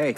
Hey,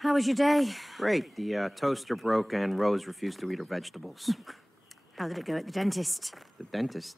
How was your day? great. The uh, toaster broke and Rose refused to eat her vegetables. How did it go at the dentist? the dentist.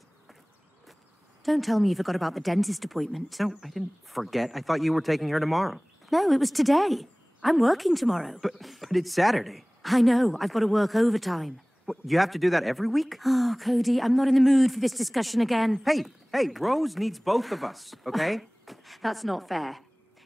Don't tell me you forgot about the dentist appointment. No, I didn't forget. I thought you were taking her tomorrow. No, it was today. I'm working tomorrow. But but it's Saturday. I know, I've got to work overtime. What, you have to do that every week? Oh, Cody, I'm not in the mood for this discussion again. Hey, hey, Rose needs both of us, okay? That's not fair.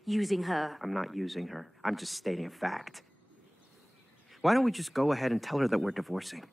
Using her. I'm not using her. I'm just stating a fact. Why don't we just go ahead and tell her that we're divorcing?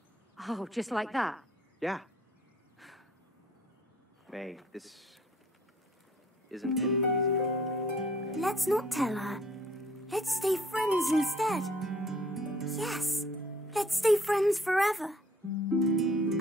Oh, just like that. Yeah. May, this isn't any easier. Let's not tell her. Let's stay friends instead. Yes, let's stay friends forever.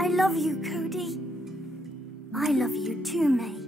I love you, Cody. I love you too, May.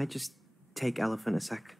Can I just take Elephant a sec?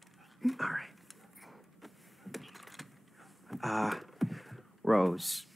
All right. Uh, Rose,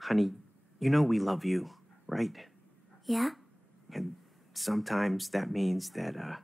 honey, you know we love you, right? Yeah? And sometimes that means that uh,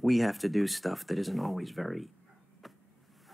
we have to do stuff that isn't always very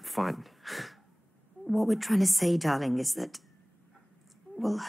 fun. What we're trying to say, darling, is that. Well.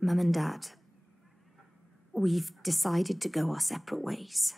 Mum and Dad. We've decided to go our separate ways.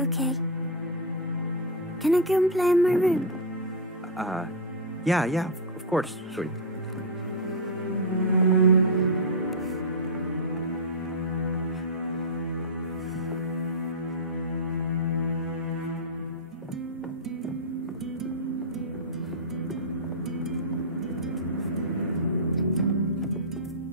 Okay. Can I go and play in my room? Uh, yeah, yeah, of- of course, sweetie.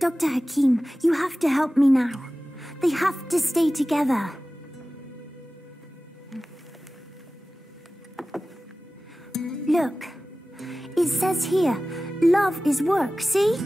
Dr. Hakim, you have to help me now. They have to stay together. Look, it says here, love is work, see?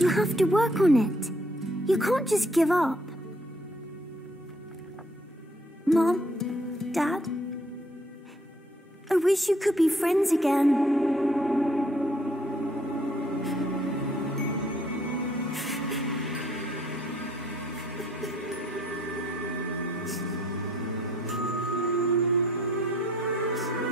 You have to work on it. You can't just give up. Mom, Dad, I wish you could be friends again.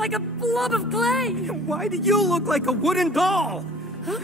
Like a blob of clay? Why do you look like a wooden doll? Look.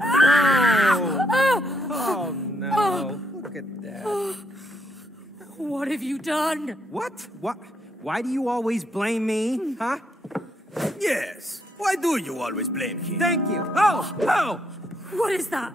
Oh! Oh no! Look at that. What have you done? What? What? Why do you always blame me? Huh? Yes. Why do you always blame him? Thank you. Oh, oh! What is that?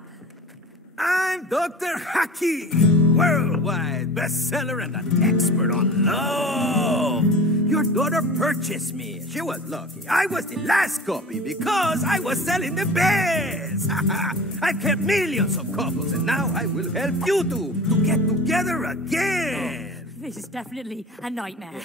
I'm Dr. Hakim, worldwide bestseller and an expert on love. Your daughter purchased me. She was lucky. I was the last copy because I was selling the best. I've helped millions of couples, and now I will help you two to get together again. This is definitely a nightmare.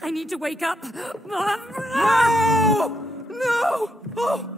I need to wake up. No! No! Oh, oh,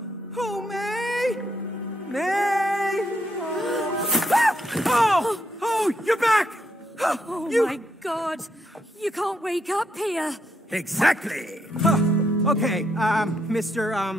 you're back! Oh You- my god. You can't wake up here. Exactly! Okay, um, Mr. Um,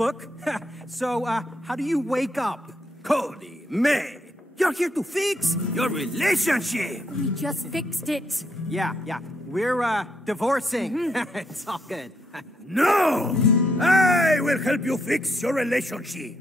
Book. so, uh, how do you wake up? Cody, May, you're here to fix your relationship. We just fixed it. Yeah, yeah. We're, uh, divorcing. it's all good. No! I will help you fix your relationship.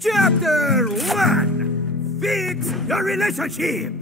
Chapter 1 Fix your relationship.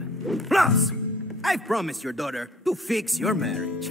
Plus, I promised your daughter to fix your marriage.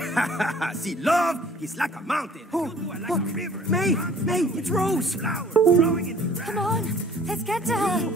See, love is like a mountain. Oh, You two like look, a river. May, May, it's Rose. Flowers growing in the grass. Come on, let's get to her.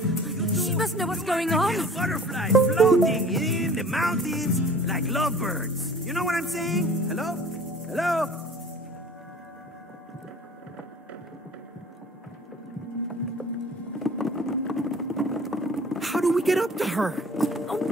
She must know what's going on. Little butterflies floating in the mountains like lovebirds. You know what I'm saying? Hello? Hello? How do we get up to her? Oh, the stairs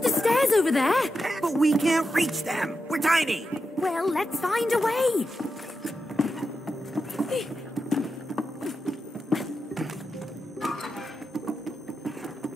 over there. But we can't reach them. We're tiny. Well, let's find a way.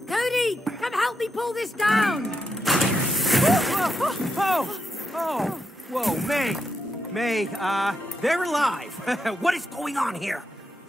Cody, come help me pull this down. Oh, oh, whoa, May. May, uh, they're alive. what is going on here?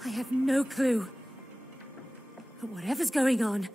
I have no clue. But whatever's going on,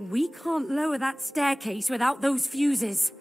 we can't lower that staircase without those fuses.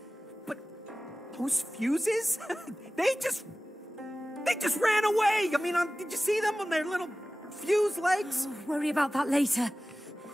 But those fuses? they just, they just ran away. I mean, um, did you see them on their little fuse legs? Worry about that later.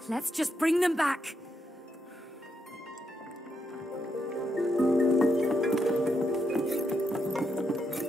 Let's just bring them back.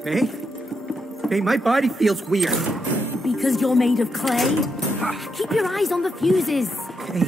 Hey? Hey, my body feels weird. Because you're made of clay? Keep your eyes on the fuses. Hey,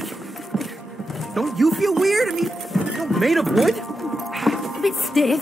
don't you feel weird? I mean, you're made of wood. A bit stiff,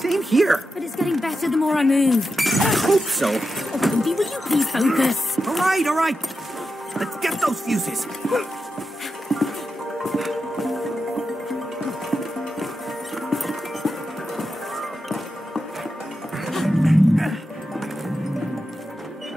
Same here. but it's getting better the more I move. I hope so. Oh, Cody, will you please focus? All right, all right. Let's get those fuses.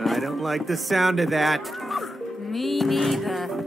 I don't like the sound of that. Me neither.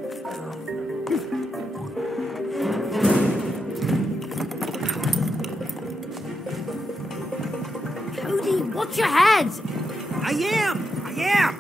Cody, watch your head! I am! I am!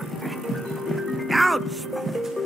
Ouch!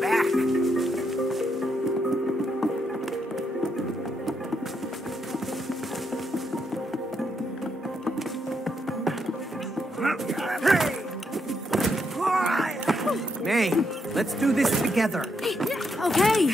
Back! Hey! May, let's do this together. Okay,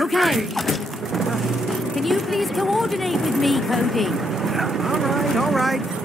okay. Can you please coordinate with me, Cody? All right, all right.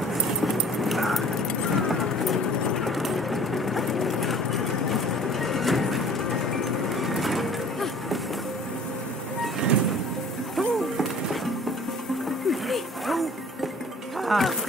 Whoa!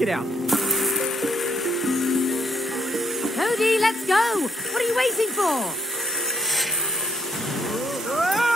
Check it out. Cody, let's go! What are you waiting for? Oh,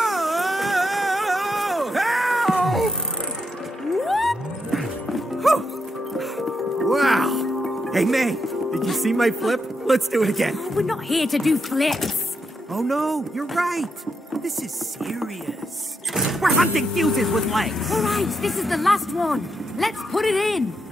Wow. Hey, May, did you see my flip? Let's do it again. Oh, we're not here to do flips. Oh no, you're right. This is serious. We're hunting fuses with legs. All right, this is the last one. Let's put it in.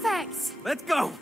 Perfect! Let's go.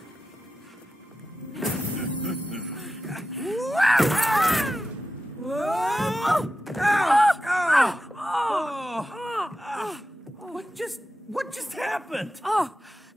What just what just happened? Oh,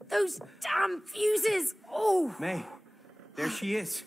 those damn fuses! Oh, May, there she is.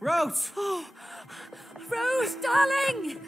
Rose! Oh, Rose, darling!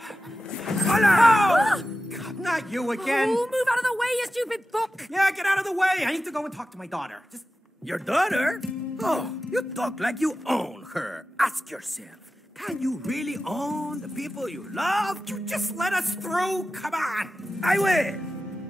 Hello! God, not you again. Oh, move out of the way, you stupid book! Yeah, get out of the way. I need to go and talk to my daughter. Just Your daughter? Oh, you talk like you own her. Ask yourself, can you really own the people you love? you just let us through. Come on. I will.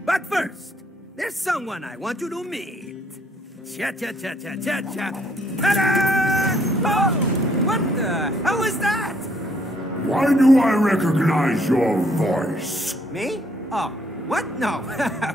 But first, there's someone I want you to meet. Cha cha cha cha cha cha. Ta-da! Oh, what the hell is that? Why do I recognize your voice? Me? Oh, what? No,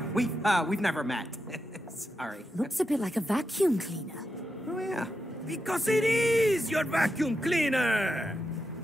we uh, we've never met. Sorry. Looks a bit like a vacuum cleaner. Oh yeah. Because it is your vacuum cleaner.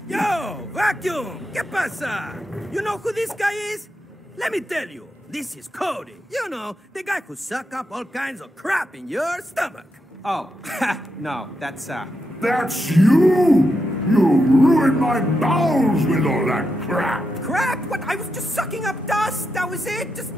Yo, vacuum, ¿qué pasa? You know who this guy is? Let me tell you, this is Cody. You know, the guy who suck up all kinds of crap in your stomach. Oh, no, that's uh. That's you! You ruined my bowels with all that crap! Crap! What? I was just sucking up dust. That was it. Just.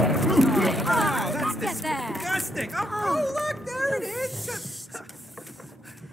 Oh, that's disgusting. Oh, oh, look, there it is.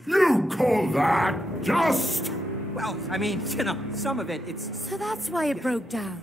You call that just? Well, I mean, you know, some of it, it's. So that's why it broke down.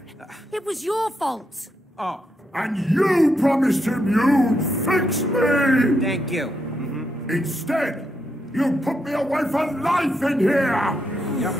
It was your fault. Oh, And you promised him you'd fix me! thank you. Instead, you put me away for life in here! Yep.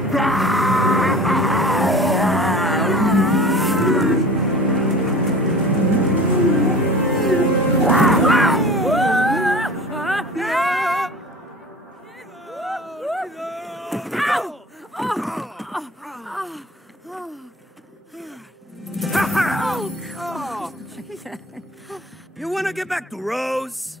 You wanna get back to Rose?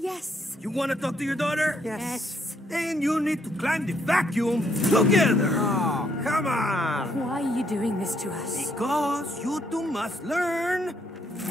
Yes. You wanna talk to your daughter? Yes. Then you need to climb the vacuum together. Oh. oh, come on. Why are you doing this to us? Because you two must learn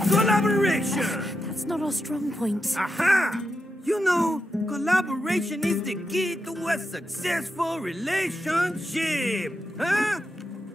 collaboration. That's not our strong point. Aha! You know, collaboration is the key to a successful relationship. Huh?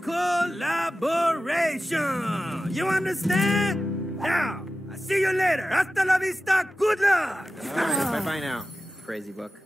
Collaboration. You understand? Now, I see you later. Hasta la vista. Good luck. bye bye now, crazy book.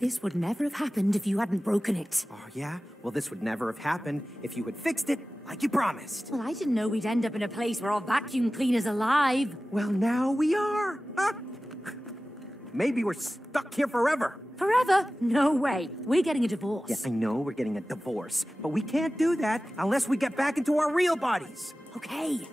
This would never have happened if you hadn't broken it. Oh, yeah? Well, this would never have happened if you had fixed it like you promised. Well, I didn't know we'd end up in a place where our vacuum cleaner's alive. Well, now we are. Huh? Maybe we're stuck here forever. Forever? No way. We're getting a divorce. Yeah, I know we're getting a divorce, but we can't do that unless we get back into our real bodies. Okay.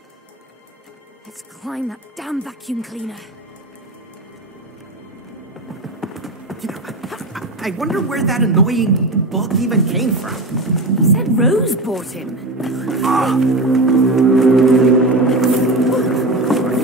Let's climb that damn vacuum cleaner. You know, I, I wonder where that annoying book even came from. He said Rose bought him.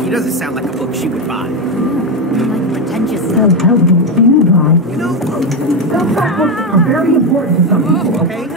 He doesn't sound like a book she would buy. Like pretentious. You buy? You know, those books are very important to some people. okay?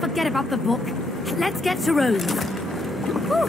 Forget about the book. Let's get to Rose. Whew.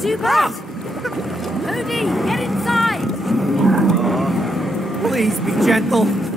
Bad. Cody, get inside. Please be gentle.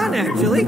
fun, actually.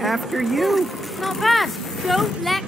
After you. Not bad. Don't let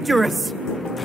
dangerous!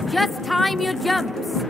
Just time your jumps.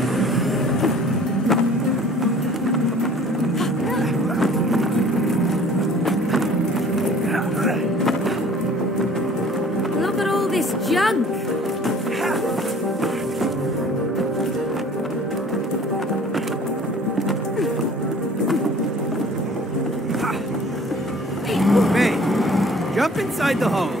inside the hole.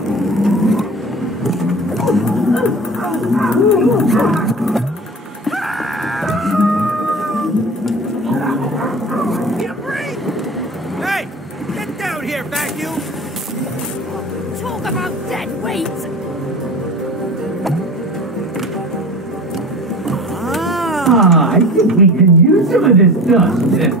Ah, I think we can use some of this dust.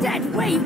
Dead weight!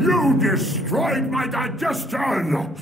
You destroyed my digestion!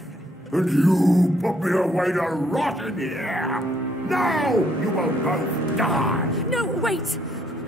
And you put me away to rot in here! Now you will both die! No, wait!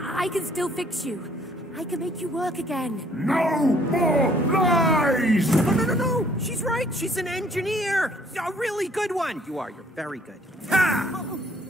I can still fix you. I can make you work again. No more lies! No, no, no, no. She's right. She's an engineer. A really good one. You are. You're very good. Ha!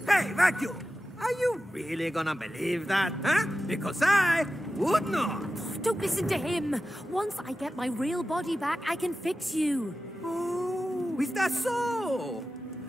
Hey, vacuum! Are you really gonna believe that, huh? Because I would not. Don't listen to him. Once I get my real body back, I can fix you. Oh, is that so?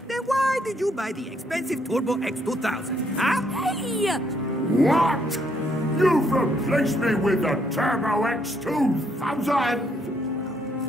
Then why did you buy the expensive Turbo X2000, huh? Hey! What? You've replaced me with the Turbo X2000!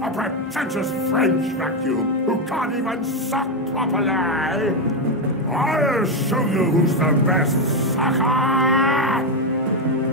A pretentious French vacuum who can't even suck properly! I'll show you who's the best sucker!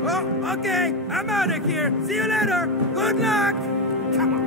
Oh, okay. I'm out of here. See you later. Good luck. Come on.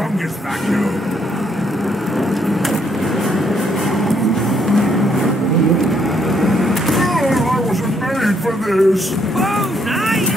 The strongest vacuum! Oh, I wasn't made for this! Oh, nice.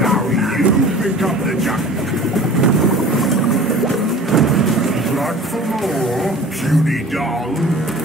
Now you pick up the junk! Like for more, puny doll!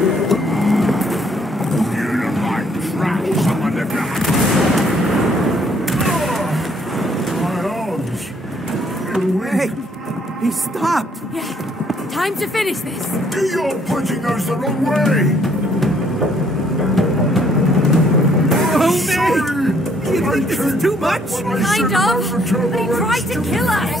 Kind of. But he tried to kill us.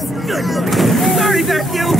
Sorry, vacuum.